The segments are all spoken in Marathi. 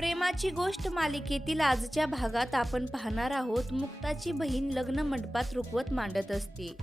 प्रेमाची गोष्ट मालिकेतील आजच्या भागात आपण पाहणार आहोत. मुक्ताची बहीण लग्न मंडपात रुकवत मांडत असते.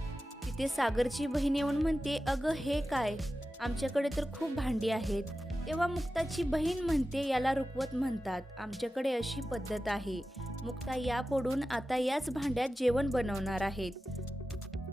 तिथे सागरची बहीण येऊन म्हणते अगं हे काय? आमच्याकडे तर खूप भांडी आहेत. तेव्हा मुक्ताची बहीण म्हणते याला रुकवत म्हणतात. आमच्याकडे अशी पद्धत आहे. मुक्ता या पोडून आता याच भांड्यात जेवण बनवणार आहेत.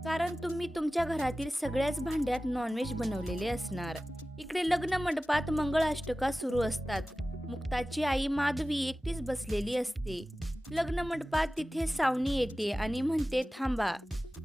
कारण तुम्ही तुमच्या घरातील सगळ्याच भांड्यात नॉनव्हेज बनवलेले असणार. इकडे लग्न मंडपात मंगळाष्टका सुरू असतात. मुक्ताची आई माधवी एकटीच बसलेली असते. लग्न मंडपात तिथे सावनी येते आणि म्हणते थांबा.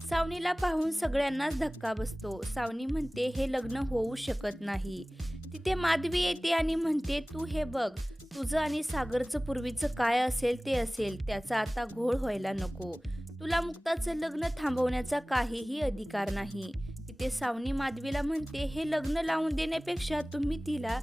सावनीला पाहून सगळ्यांनाच धक्का बसतो. सावनी म्हणते हे लग्न होऊ शकत नाही. तिथे माधवी येते आणि म्हणते तू हे बघ तुझं आणि सागरचं पूर्वीचं काय असेल ते असेल त्याचा आता घोळ व्हायला नको. तुला मुक्ताचं लग्न थांबवण्याचा काहीही अधिकार नाही. तिथे सावनी माधवीला म्हणते हे लग्न लावून देण्यापेक्षा तुम्ही तिला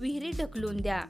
विहिरी ढकलून द्या.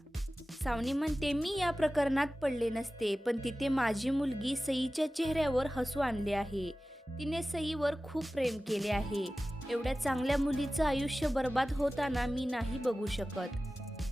सावनी म्हणते मी या प्रकरणात पडले नसते पण तिथे माझी मुलगी सईच्या चेहऱ्यावर हसू आणले आहे. तिने सईवर खूप प्रेम केले आहे. एवढ्या चांगल्या मुलीचं आयुष्य बर्बाद होताना मी नाही बघू शकत.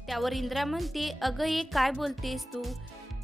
त्यावर इंद्रा म्हणते अगं ये काय बोलतेस तू?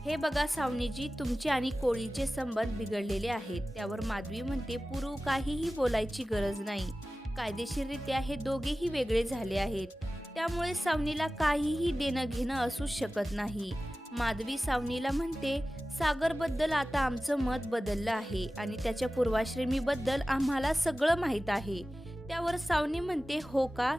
हे बघा सावनीजी तुमचे आणि कोळीचे संबंध बिघडलेले आहेत. त्यावर माधवी म्हणते पुरू काहीही बोलायची गरज नाही. कायदेशीररित्या हे दोघेही वेगळे झाले आहेत. त्यामुळे सावनीला काहीही देणं घेणं असूच शकत नाही. माधवी सावनीला म्हणते सागरबद्दल आता आमचं मत बदललं आहे आणि त्याच्या पूर्वाश्रमीबद्दल आम्हाला सगळं माहीत आहे. त्यावर सावनी म्हणते हो का?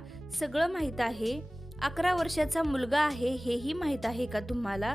सगळं माहीत आहे? अकरा वर्षाचा मुलगा आहे हेही माहीत आहे का तुम्हाला?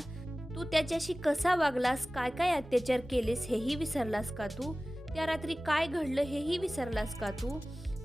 तू त्याच्याशी कसा वागलास? काय काय अत्याचार केलेस हेही विसरलास का तू? त्या रात्री काय घडलं हेही विसरलास का तू?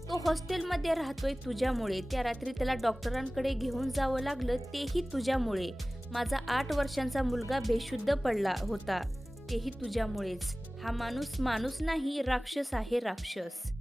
तो हॉस्टेलमध्ये राहतोय तुझ्यामुळे. त्या रात्री त्याला डॉक्टरांकडे घेऊन जावं लागलं तेही तुझ्यामुळे. माझा आठ वर्षांचा मुलगा बेशुद्ध पडला होता तेही तुझ्यामुळेच. हा माणूस माणूस नाही राक्षस आहे राक्षस.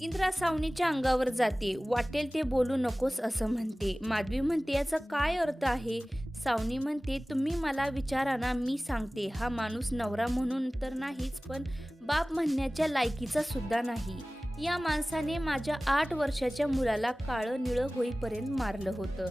इंद्रा सावनीच्या अंगावर जाते. वाटेल ते बोलू नकोस असं म्हणते. माधवी म्हणते याचा काय अर्थ आहे? सावनी म्हणते तुम्ही मला विचारा ना मी सांगते. हा माणूस नवरा म्हणून तर नाहीच पण बाप म्हणण्याच्या लायकीचा सुद्धा नाही. या माणसाने माझ्या आठ वर्षाच्या मुलाला काळं निळं होईपर्यंत मारलं होतं.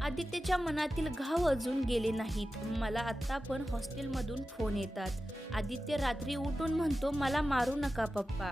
आदित्यच्या मनातील घाव अजून गेले नाहीत. मला आत्ता पण हॉस्टेलमधून फोन येतात. आदित्य रात्री उठून म्हणतो मला मारू नका पप्पा.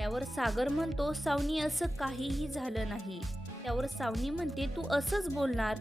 यावर सागर म्हणतो सावनी असं काहीही झालं नाही. त्यावर सावनी म्हणते तू असंच बोलणार.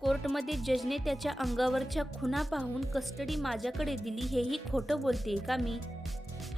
कोर्टमध्ये जजने त्याच्या अंगावरच्या खुणा पाहून कस्टडी माझ्याकडे दिली हेही खोटं बोलते का मी?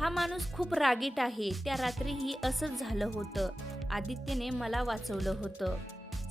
हा माणूस खूप रागीट आहे. त्या रात्रीही असंच झालं होतं. आदित्यने मला वाचवलं होतं.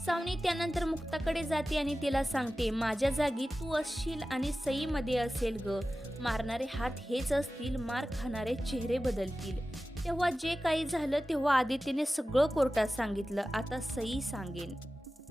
सावनी त्यानंतर मुक्ताकडे जाते आणि तिला सांगते माझ्या जागी तू असशील आणि सईमध्ये असेल ग. मारणारे हात हेच असतील मार खाणारे चेहरे बदलतील. तेव्हा जे काही झालं तेव्हा आदित्यने सगळं कोर्टात सांगितलं. आता सई सांगेन.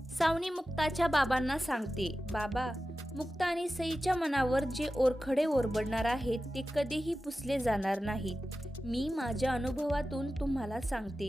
सावनी मुक्ताच्या बाबांना सांगते बाबा मुक्ता आणि सईच्या मनावर जे ओरखडे ओरबडणार आहेत ते कधीही पुसले जाणार नाहीत. मी माझ्या अनुभवातून तुम्हाला सांगते.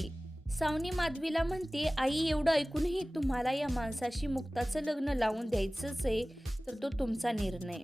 सावनी माधवीला म्हणते आई एवढं ऐकूनही तुम्हाला या माणसाशी मुक्ताचं लग्न लावून द्यायचंच आहे तर तो तुमचा निर्णय.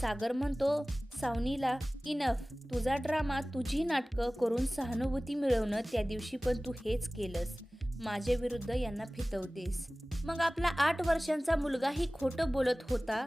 सागर म्हणतो सावनीला इनफ तुझा ड्रामा तुझी नाटकं करून सहानुभूती मिळवणं त्या दिवशी पण तू हेच केलंस. माझ्याविरुद्ध यांना फितवतेस. मग आपला आठ वर्षांचा मुलगाही खोटं बोलत होता?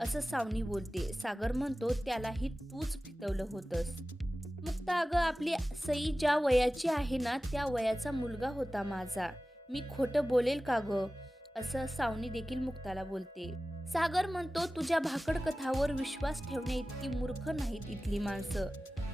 असं सावनी बोलते. सागर म्हणतो त्यालाही तूच फितवलं होतंस. मुक्ता अगं आपली सई ज्या वयाची आहे ना त्या वयाचा मुलगा होता माझा. मी खोटं बोलेल का ग? असं सावनी देखील मुक्ताला बोलते. सागर म्हणतो तुझ्या भाकड कथावर विश्वास ठेवण्या इतकी मूर्ख नाहीत इथली माणसं.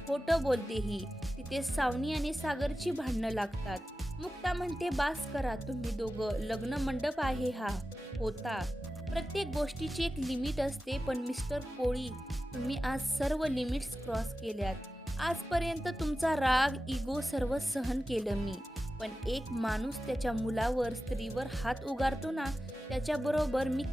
खोटं बोलते ही. तिथे सावनी आणि सागरची भांडणं लागतात. मुक्ता म्हणते बास करा तुम्ही दोघं. लग्न मंडप आहे हा. होता. प्रत्येक गोष्टीची एक लिमिट असते पण मिस्टर कोळी तुम्ही आज सर्व लिमिट्स क्रॉस केल्यात. आजपर्यंत तुमचा राग इगो सर्व सहन केलं मी. पण एक माणूस त्याच्या मुलावर स्त्रीवर हात उगारतो ना त्याच्याबरोबर मी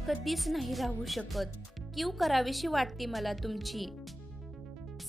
कधीच नाही राहू शकत. क्यू करावीशी वाटते मला तुमची?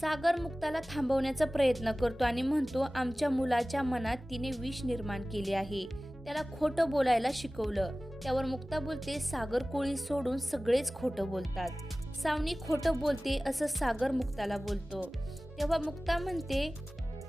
सागर मुक्ताला थांबवण्याचा प्रयत्न करतो आणि म्हणतो आमच्या मुलाच्या मनात तिने विष निर्माण केले आहे. त्याला खोटं बोलायला शिकवलं. त्यावर मुक्ता बोलते सागर कोळी सोडून सगळेच खोटं बोलतात. सावनी खोटं बोलते असं सागर मुक्ताला बोलतो. तेव्हा मुक्ता म्हणते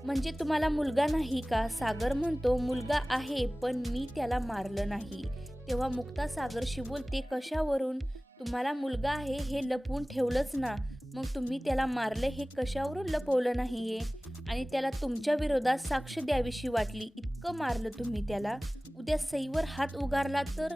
म्हणजे तुम्हाला मुलगा नाही का? सागर म्हणतो मुलगा आहे पण मी त्याला मारलं नाही. तेव्हा मुक्ता सागरशी बोलते कशावरून? तुम्हाला मुलगा आहे हे लपवून ठेवलंच ना. मग तुम्ही त्याला मारले हे कशावरून लपवलं नाही आहे आणि त्याला तुमच्या विरोधात साक्ष द्यावीशी वाटली इतकं मारलं तुम्ही त्याला? उद्या सईवर हात उगारला तर?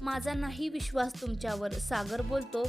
माझा नाही विश्वास तुमच्यावर सागर बोलतो.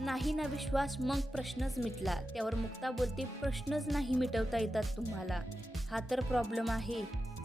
नाही ना विश्वास मग प्रश्नच मिटला. त्यावर मुक्ता बोलते प्रश्नच नाही मिटवता येतात तुम्हाला. हा तर प्रॉब्लेम आहे.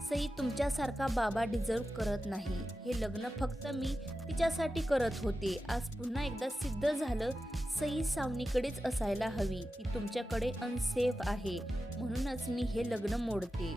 सई तुमच्यासारखा बाबा डिझर्व करत नाही. हे लग्न फक्त मी तिच्यासाठी करत होते. आज पुन्हा एकदा सिद्ध झालं. सई सावनीकडेच असायला हवी ती तुमच्याकडे अनसेफ आहे. म्हणूनच मी हे लग्न मोडते.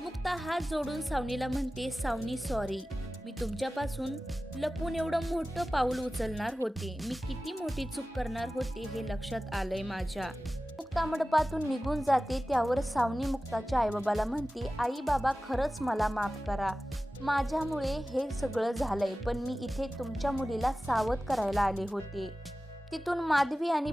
मुक्ता हात जोडून सावनीला म्हणते सावनी सॉरी मी तुमच्यापासून लपून एवढं मोठं पाऊल उचलणार होते. मी किती मोठी चूक करणार होते हे लक्षात आलंय माझ्या. मुक्ता मंडपातून निघून जाते. त्यावर सावनी मुक्ताच्या आईबाबाला म्हणते आई बाबा खरंच मला माफ करा. माझ्यामुळे हे सगळं झालंय पण मी इथे तुमच्या मुलीला सावध करायला आले होते. तिथून माधवी आणि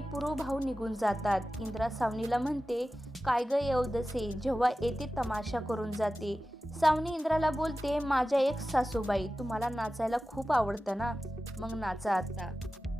पुरू भाऊ निघून जातात. इंद्रा सावनीला म्हणते काय ग येवदसे जेव्हा येते तमाशा करून जाते. सावनी इंद्राला बोलते माझ्या एक सासूबाई तुम्हाला नाचायला खूप आवडतं ना? मग नाचा आता.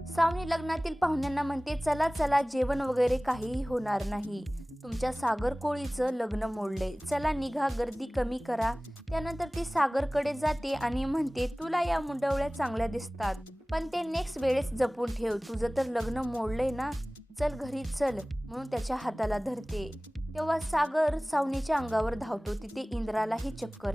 सावनी लग्नातील पाहुण्यांना म्हणते चला चला जेवण वगैरे काहीही होणार नाही. तुमच्या सागर कोळीचं लग्न मोडलंय. चला निघा गर्दी कमी करा. त्यानंतर ती सागरकडे जाते आणि म्हणते तुला या मुंडवळ्या चांगल्या दिसतात. पण ते नेक्स्ट वेळेस जपून ठेव. तुझं तर लग्न मोडलंय ना. चल घरी चल म्हणून त्याच्या हाताला धरते. तेव्हा सागर सावनीच्या अंगावर धावतो. तिथे इंद्रालाही चक्कर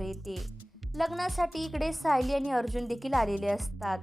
येते. लग्नासाठी इकडे सायली आणि अर्जुन देखील आलेले असतात.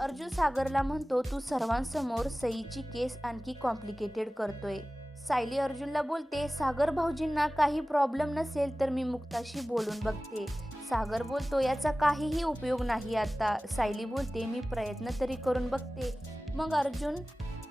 अर्जुन सागरला म्हणतो तू सर्वांसमोर सईची केस आणखी कॉम्प्लिकेटेड करतोय. सायली अर्जुनला बोलते सागर भाऊजींना काही प्रॉब्लेम नसेल तर मी मुक्ताशी बोलून बघते. सागर बोलतो याचा काहीही उपयोग नाही आता. सायली बोलते मी प्रयत्न तरी करून बघते. मग अर्जुन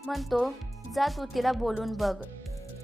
म्हणतो जा तू तिला बोलून बघ.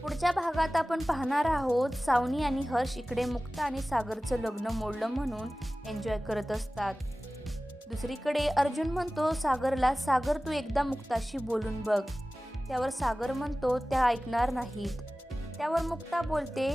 पुढच्या भागात आपण पाहणार आहोत सावनी आणि हर्ष इकडे मुक्ता आणि सागरचं लग्न मोडलं म्हणून एन्जॉय करत असतात. दुसरीकडे अर्जुन म्हणतो सागरला सागर तू एकदा मुक्ताशी बोलून बघ. त्यावर सागर म्हणतो त्या ऐकणार नाहीत. त्यावर मुक्ता बोलते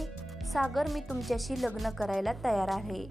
सागर मी तुमच्याशी लग्न करायला तयार आहे.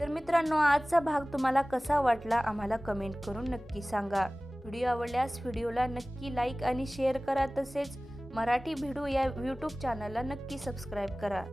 तर मित्रांनो आजचा भाग तुम्हाला कसा वाटला आम्हाला कमेंट करून नक्की सांगा. व्हिडिओ आवडल्यास व्हिडिओला नक्की लाईक आणि शेअर करा तसेच मराठी भिडू या यूट्यूब चॅनलला नक्की सबस्क्राईब करा.